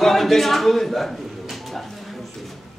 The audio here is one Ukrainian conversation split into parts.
Доброго дня.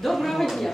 Доброго дня.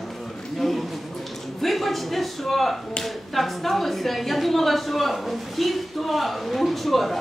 Вибачте, що е, так сталося. Я думала, що ті, хто вчора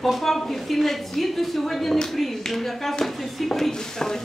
попав під кінець світу, сьогодні не приїздили. Оказується, всі приїхали.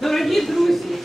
Дорогі друзі,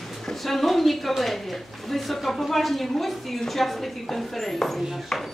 шановні колеги, високоповажні гості і учасники конференції нашої.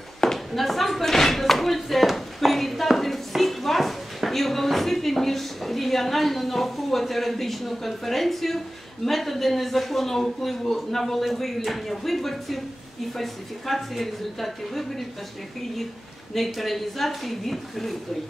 Міжрегіональну науково-теоретичну конференцію методи незаконного впливу на волевиявлення виборців і фальсифікації результатів виборів та шляхи їх нейтралізації відкритою.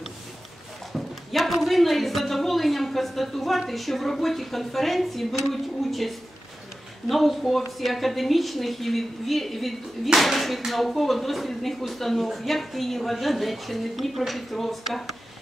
Я повинна із задоволенням констатувати, що в роботі конференції беруть участь науковці академічних і від, від, від, відомчих науково-дослідних установ, як Києва, Донеччини, Дніпропетровська,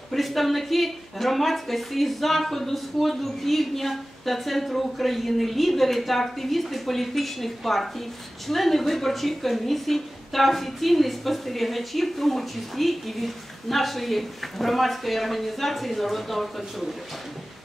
представники громадськості із Заходу, Сходу, Півдня та центру України, лідери та активісти політичних партій, члени виборчих комісій та офіційні спостерігачі, в тому числі і від нашої громадської організації народного контролю.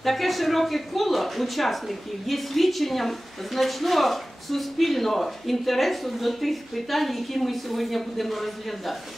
Таке широке коло учасників є свідченням значного суспільного інтересу до тих питань, які ми сьогодні будемо розглядати.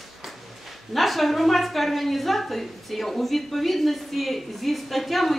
Наша громадська організація у відповідності зі статтями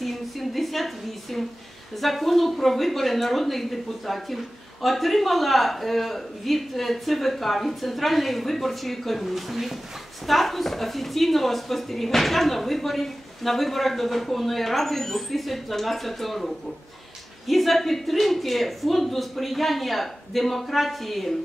77-78 закону про вибори народних депутатів отримала е, від е, ЦВК, від Центральної виборчої комісії, статус офіційного спостерігача на виборі на виборах до Верховної Ради 2012 року. І за підтримки фонду сприяння демократії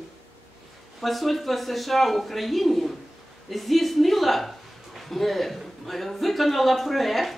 Посольства США в Україні здійснила, е, виконала проект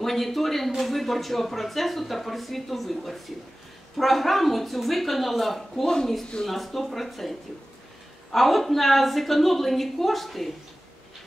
моніторингу виборчого процесу та просвіту виборців. Програму цю виконала повністю на 100%. А от на зекономлені кошти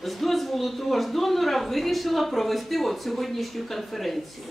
з дозволу того ж донора вирішила провести от сьогоднішню конференцію.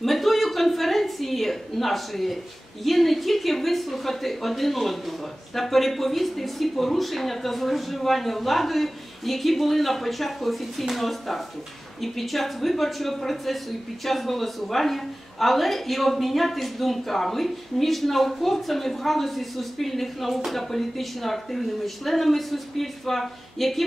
Метою конференції нашої є не тільки вислухати один одного та переповісти всі порушення та зловживання владою, які були на початку офіційного старту, і під час виборчого процесу, і під час голосування, але і обмінятись думками між науковцями в галузі суспільних наук та політично активними членами суспільства, які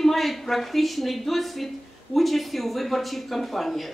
мають практичний досвід участі у виборчих кампаніях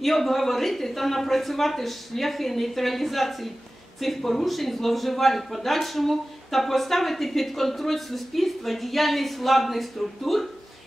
і обговорити та напрацювати шляхи нейтралізації цих порушень, зловживань в подальшому та поставити під контроль суспільства діяльність владних структур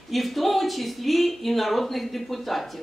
і в тому числі і народних депутатів.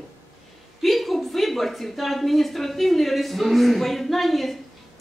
Підкуп виборців та адміністративний ресурс в поєднанні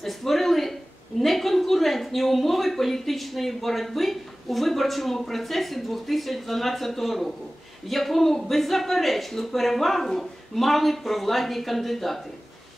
створили неконкурентні умови політичної боротьби у виборчому процесі 2012 року, в якому беззаперечну перевагу мали провладні кандидати.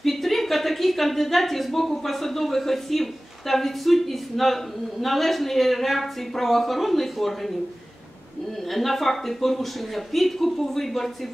Підтримка таких кандидатів з боку посадових осіб та відсутність належної реакції правоохоронних органів на факти порушення підкупу виборців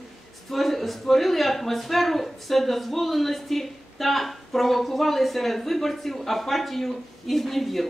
створ- створили атмосферу вседозволеності та провокували серед виборців апатію і зневіру.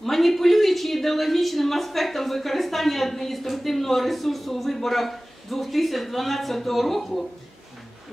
Маніпулюючи ідеологічним аспектом використання адміністративного ресурсу у виборах 2012 року,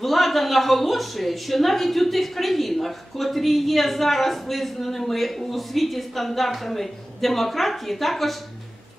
влада наголошує, що навіть у тих країнах, котрі є зараз визнаними у світі стандартами демократії, також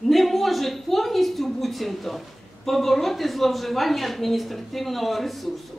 не можуть повністю буцімто побороти зловживання адміністративного ресурсу.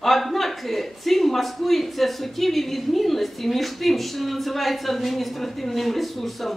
Однак е, цим маскуються суттєві відмінності між тим, що називається адміністративним ресурсом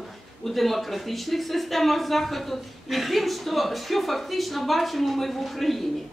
у демократичних системах Заходу, і тим, що, що фактично бачимо ми в Україні.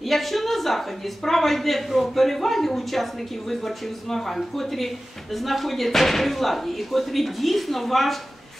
Якщо на Заході справа йде про переваги учасників виборчих змагань, котрі знаходяться при владі і котрі дійсно важ,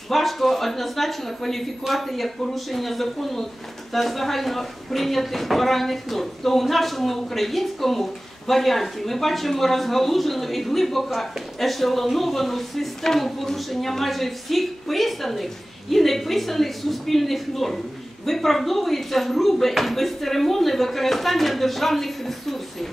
важко однозначно кваліфікувати як порушення закону та загально прийнятих моральних норм, то у нашому українському варіанті ми бачимо розгалужену і глибоко ешелоновану систему порушення майже всіх писаних і неписаних суспільних норм. Виправдовується грубе і безцеремонне використання державних ресурсів,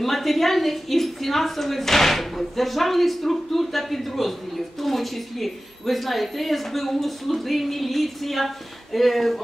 матеріальних і фінансових засобів, державних структур та підрозділів, в тому числі, ви знаєте, СБУ, суди, міліція, е,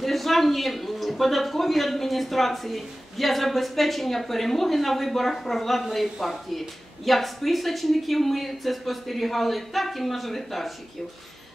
державні податковій адміністрації для забезпечення перемоги на виборах провладної партії. Як списочників ми це спостерігали, так і мажоритарщиків.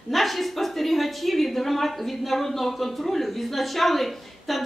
Наші спостерігачі від народного контролю відзначали та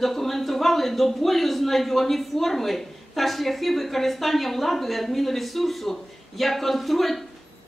документували до болю знайомі форми та шляхи використання владою адмінресурсу як контроль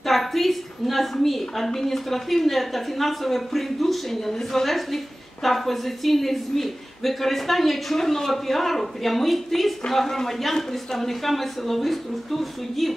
та тиск на ЗМІ, адміністративне та фінансове придушення незалежних та опозиційних ЗМІ, використання чорного піару, прямий тиск на громадян представниками силових структур судів,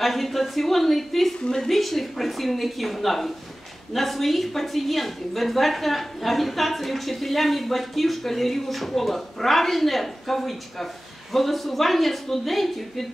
агітаційний тиск медичних працівників навіть на своїх пацієнтів, відверта агітація вчителям і батьків, школярів у школах, правильне в кавичках голосування студентів під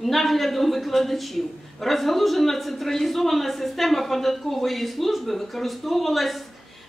наглядом викладачів. Розгалужена централізована система податкової служби використовувалась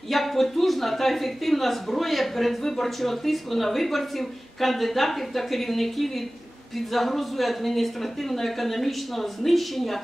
як потужна та ефективна зброя передвиборчого тиску на виборців, кандидатів та керівників під загрозою адміністративно-економічного знищення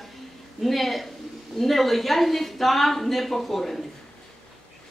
не- нелояльних та непокорених.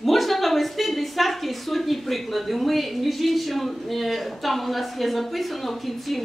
Можна навести десятки і сотні прикладів. Ми, між іншим, е, там у нас є записано в кінці,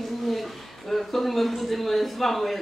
е, коли ми будемо з вами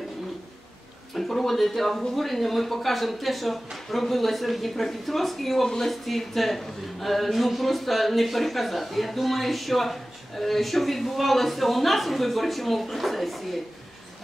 проводити обговорення, ми покажемо те, що робилося в Дніпропетровській області. Це е, ну просто не переказати. Я думаю, що що відбувалося у нас у виборчому процесі.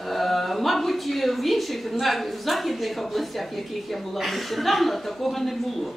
Е, Мабуть, в інших в західних областях, в яких я була нещодавно, такого не було.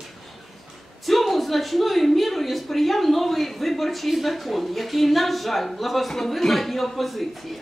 Цьому значною мірою сприяв новий виборчий закон, який, на жаль, благословила і опозиція.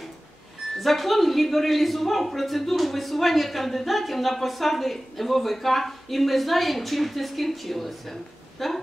Закон лібералізував процедуру висування кандидатів на посади ВОВК, і ми знаємо, чим це скінчилося. Так?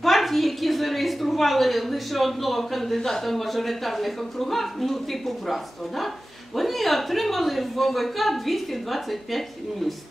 Партії, які зареєстрували лише одного кандидата в мажоритарних округах, ну типу братство, да? Вони отримали в ВОВК 225 місць.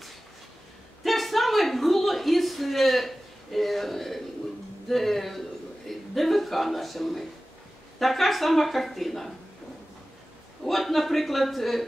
Те ж саме було і з е, е, ДВК нашими. Така сама картина. От, наприклад, е,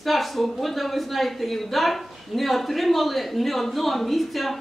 Стар Свобода, ви знаєте, і удар не отримали ні одного місця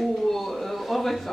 у ОВК.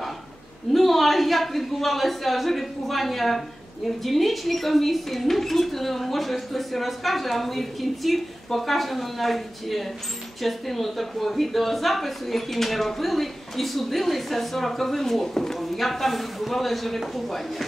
Ну а як відбувалося жеребкування в дільничній комісії, ну тут е, може хтось розкаже, а ми в кінці покажемо навіть е, частину такого відеозапису, який ми робили, і судилися з 40-м округом, як там відбувалося жеребкування.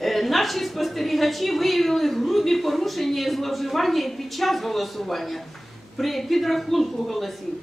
Е, Наші спостерігачі виявили грубі порушення і зловживання під час голосування при підрахунку голосів,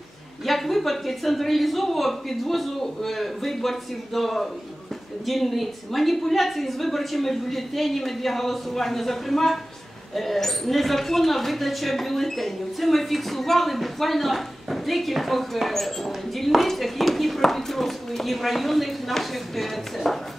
як випадки централізованого підвозу виборців до дільниць, маніпуляції з виборчими бюлетенями для голосування, зокрема е, незаконна видача бюлетенів. Це ми фіксували буквально в декількох е, дільницях і в Дніпропетровську, і в районних наших е, центрах.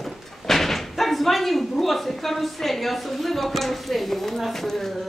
Так звані вброси, каруселі, особливо каруселі. У нас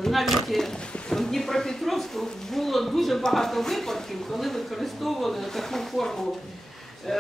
навіть в Дніпропетровську було дуже багато випадків, коли використовували таку форму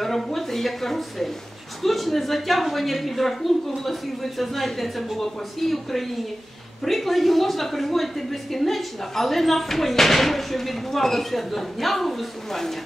роботи, як карусель. Штучне затягування підрахунку голосів, ви це знаєте, це було по всій Україні. Прикладів можна приводити безкінечно, але на фоні того, що відбувалося до дня голосування,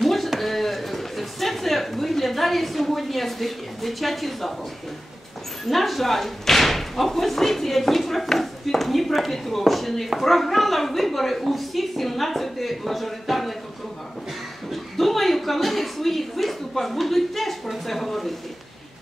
Мож, е, все це виглядає сьогодні як дитячі забавки. На жаль, опозиція Дніпропетровщини програла вибори у всіх 17 мажоритарних округах. Думаю, колеги в своїх виступах будуть теж про це говорити.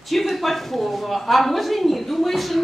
Чи випадково, а може ні, думаю, що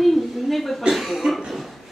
не, випадково.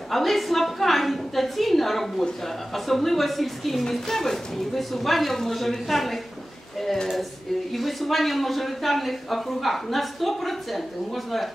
Але слабка агітаційна робота, особливо в сільській місцевості, і висування в мажоритарних е, е, і висування в мажоритарних округах на 100%, можна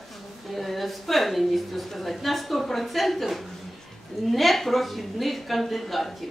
е, з певненістю сказати, на 100% непрохідних кандидатів.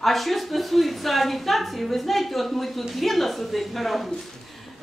А що стосується агітації, ви знаєте, от ми тут Лена сидить Гарагус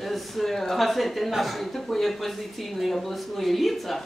е, з газети нашої такої опозиційної обласної ліца.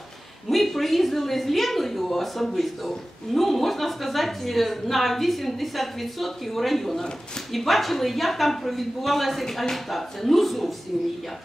Ми проїздили з Леною особисто, ну можна сказати, е, на 80% у районах і бачили, як там відбувалася агітація. Ну зовсім ніяк.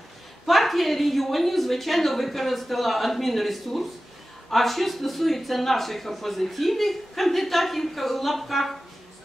Партія регіонів, звичайно, використала адмінресурс. А що стосується наших опозиційних кандидатів в лапках,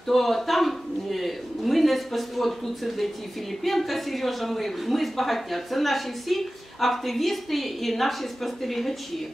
то там е, ми не спос... От тут сидить і Філіпенко, Сережа, ми, ми з багатня. Це наші всі активісти і наші спостерігачі.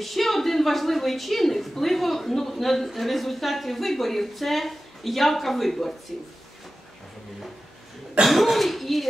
Ще один важливий чинник впливу ну, на результати виборів це явка виборців. Ну і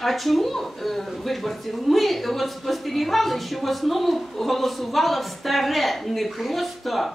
а чому е, виборців? Ми от спостерігали, що в основному голосувало старе, не просто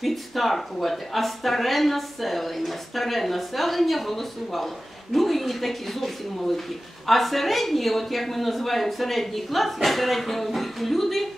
підстаркувати, а старе населення. Старе населення голосувало. Ну і такі зовсім молоді. А середні, от як ми називаємо середній клас і середнього віку люди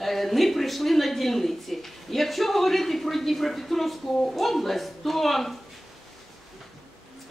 е, не прийшли на дільниці. Якщо говорити про Дніпропетровську область, то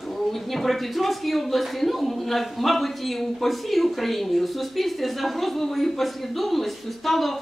у Дніпропетровській області, ну, мабуть, і по всій Україні у суспільстві загрозливою послідовністю стало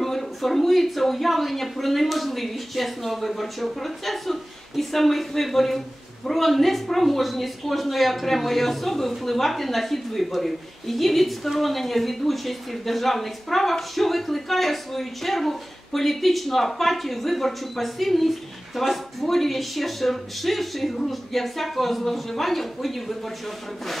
формується уявлення про неможливість чесного виборчого процесу і самих виборів, про неспроможність кожної окремої особи впливати на хід виборів, її відсторонення від участі в державних справах, що викликає в свою чергу політичну апатію, виборчу пасивність та створює ще ширший груз для всякого зловживання в ході виборчого процесу.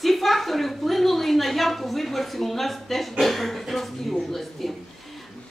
Ці фактори вплинули і на явку виборців у нас теж в Дніпропетровській області.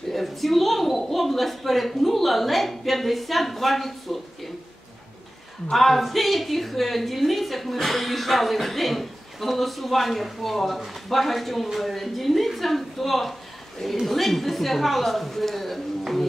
В цілому область перетнула ледь 52%. А в деяких е, дільницях ми проїжджали в день голосування по багатьом е, дільницям, то е, ледь досягала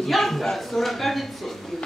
явка 40%.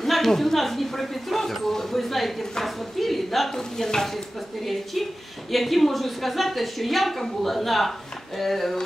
Навіть у нас в Дніпропетровську, ви знаєте, в Красотилі, да, тут є наші спостерігачі, які можуть сказати, що явка була на,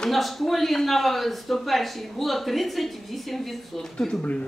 на школі на 101-й було 38%. Это ближе.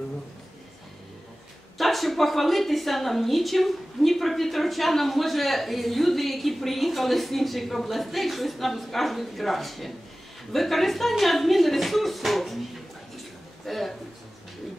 Так що похвалитися нам нічим дніпропетровчанам, може люди, які приїхали з інших областей, щось нам скажуть краще. Використання адмінресурсу, е,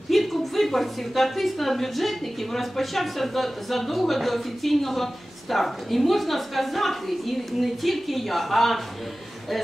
підкуп виборців та тиск на бюджетників розпочався до- задовго до офіційного старту. І можна сказати, і не тільки я, а е,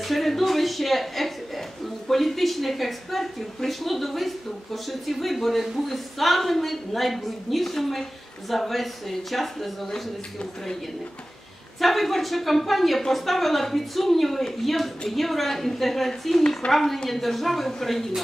середовище екс- е, політичних експертів прийшло до висновку, що ці вибори були самими найбруднішими за весь е, час незалежності України. Ця виборча кампанія поставила під сумніви євроінтеграційні прагнення держави Україна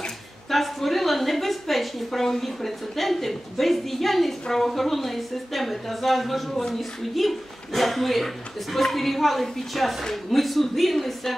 та створила небезпечні правові прецеденти, бездіяльність правоохоронної системи та заангажованість судів, як ми спостерігали під час, ми судилися.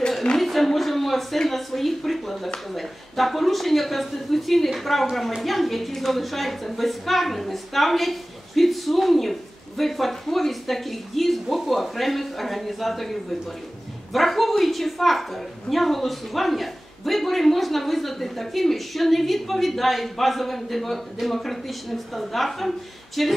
Е, Ми це можемо все на своїх прикладах сказати. Та порушення конституційних прав громадян, які залишаються безкарними, ставлять під сумнів випадковість таких дій з боку окремих організаторів виборів. Враховуючи фактор дня голосування, вибори можна визнати такими, що не відповідають базовим демократичним стандартам через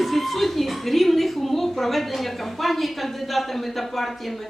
відсутність рівних умов проведення кампанії кандидатами та партіями,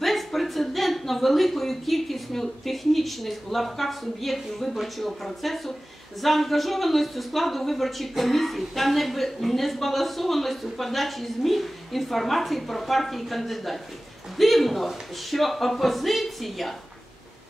безпрецедентно великою кількістю технічних в лапках суб'єктів виборчого процесу, заангажованістю складу виборчих комісій та незбалансованістю подачі ЗМІ інформації про партії кандидатів. Дивно, що опозиція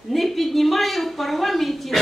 не піднімає парламенті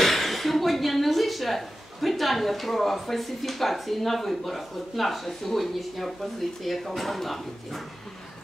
сьогодні не лише питання про фальсифікації на виборах, от наша сьогоднішня опозиція, яка в парламенті,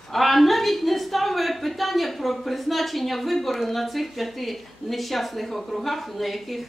а навіть не ставить питання про призначення виборів на цих п'яти нещасних округах, на яких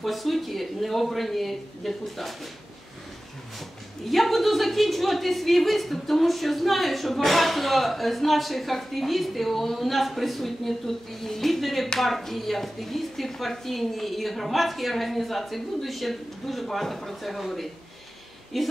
по суті не обрані депутати. Я буду закінчувати свій виступ, тому що знаю, що багато з наших активістів, у нас присутні тут і лідери партії, і активісти партійні, і громадські організації. Буду ще дуже багато про це говорити. І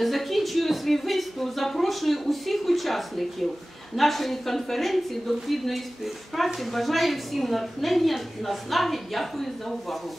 закінчую свій виступ, запрошую усіх учасників нашої конференції до плідної співпраці. Бажаю всім натхнення, наснаги. Дякую за увагу.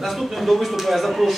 Наступним до виступу я запрошую.